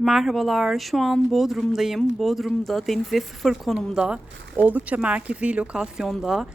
Merhabalar, şu an Bodrum'dayım. Bodrum'da denize sıfır konumda, oldukça merkezi lokasyonda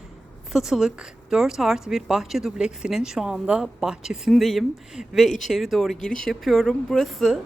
satılık 4 artı bir bahçe dubleksinin şu anda bahçesindeyim ve içeri doğru giriş yapıyorum. Burası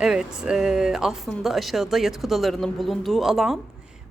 evet e, aslında aşağıda yatak odalarının bulunduğu alan.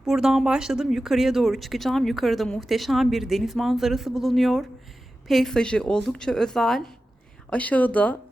Buradan başladım yukarıya doğru çıkacağım. Yukarıda muhteşem bir deniz manzarası bulunuyor. Peyzajı oldukça özel. Aşağıda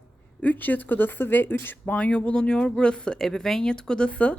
3 yatak odası ve 3 banyo bulunuyor. Burası ebeveyn yatak odası.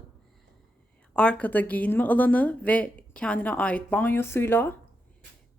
Arkada giyinme alanı ve kendine ait banyosuyla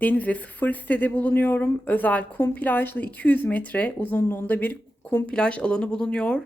denize sıfır sitede bulunuyorum. Özel kum plajlı 200 metre uzunluğunda bir kum plaj alanı bulunuyor.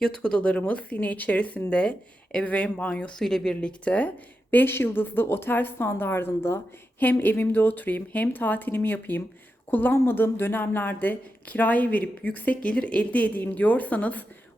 Yatak odalarımız yine içerisinde ebeveyn banyosu ile birlikte 5 yıldızlı otel standardında hem evimde oturayım hem tatilimi yapayım kullanmadığım dönemlerde kiraya verip yüksek gelir elde edeyim diyorsanız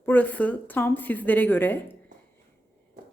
burası tam sizlere göre.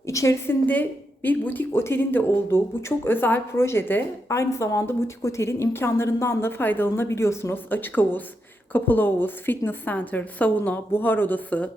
İçerisinde bir butik otelin de olduğu bu çok özel projede aynı zamanda butik otelin imkanlarından da faydalanabiliyorsunuz. Açık havuz, kapalı havuz, fitness center, sauna, buhar odası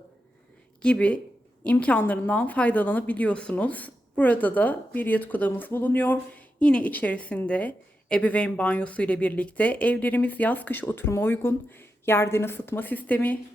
gibi imkanlarından faydalanabiliyorsunuz. Burada da bir yatak odamız bulunuyor. Yine içerisinde ebeveyn banyosu ile birlikte evlerimiz yaz kış oturuma uygun. Yerden ısıtma sistemi,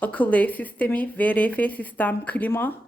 akıllı ev sistemi, VRF sistem, klima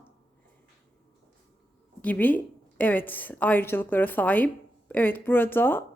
gibi evet ayrıcalıklara sahip. Evet burada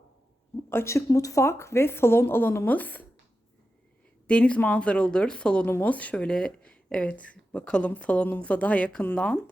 açık mutfak ve salon alanımız. Deniz manzaralıdır salonumuz. Şöyle evet bakalım salonumuza daha yakından.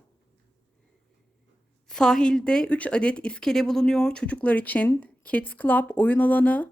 Sahilde 3 adet iskele bulunuyor çocuklar için. Kids Club oyun alanı,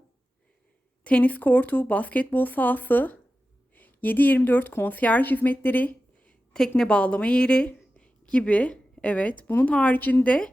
tenis kortu, basketbol sahası, 7-24 konserj hizmetleri, tekne bağlama yeri gibi. Evet, bunun haricinde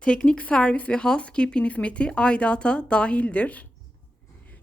teknik servis ve housekeeping hizmeti aidata dahildir.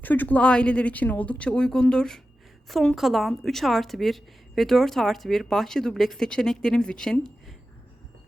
Çocuklu aileler için oldukça uygundur. Son kalan 3 artı 1 ve 4 artı 1 bahçe dubleks seçeneklerimiz için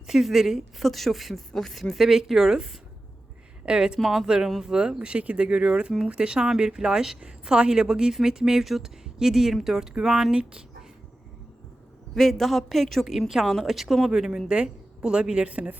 sizleri satış ofisimiz, ofisimize bekliyoruz. Evet manzaramızı bu şekilde görüyoruz. Muhteşem bir plaj. Sahile buggy hizmeti mevcut. 7-24 güvenlik ve daha pek çok imkanı açıklama bölümünde bulabilirsiniz.